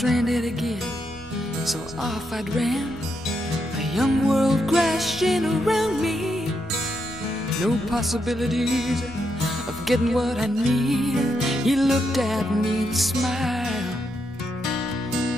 So off I'd ran, a young world crashing around me. No possibilities of getting what I need. He looked at me and smiled.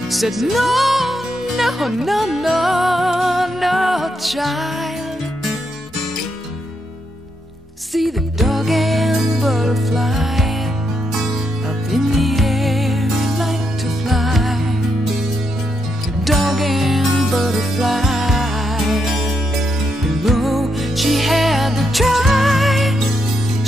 Said, No, no, no, no, no, child.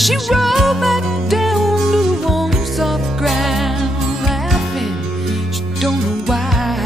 She rolled back down to the warm, soft ground, laughing. She don't know why.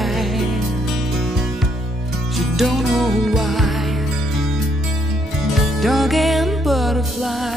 She don't know why. Dog and butterfly.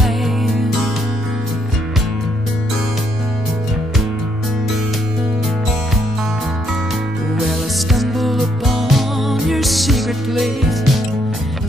Well, I stumbled upon your secret place.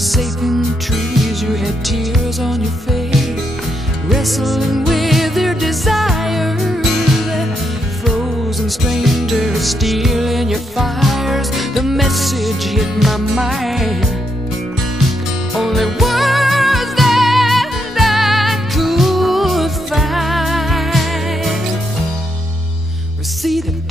Safe in the trees, you had tears on your face. Wrestling with your desires. Frozen strangers stealing your fires. The message hit my mind.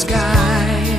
Sky.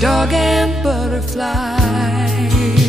Dog and butterfly.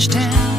Strange town,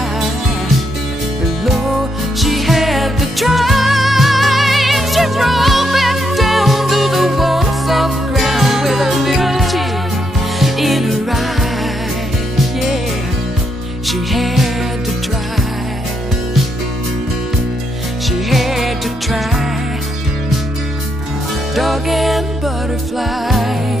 Dog and butterfly.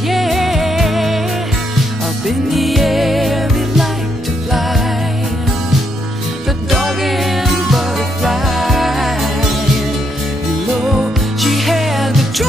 Yeah, up in the air, like to fly. The dog and butterfly. She had to try.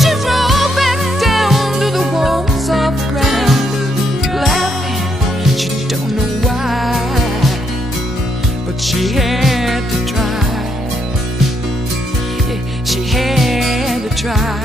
She back down to the warm, soft ground. Laughing, she don't know why but she had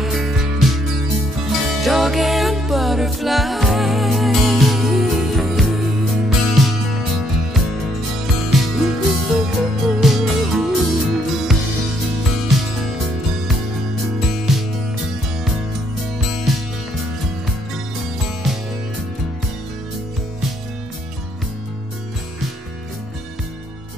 to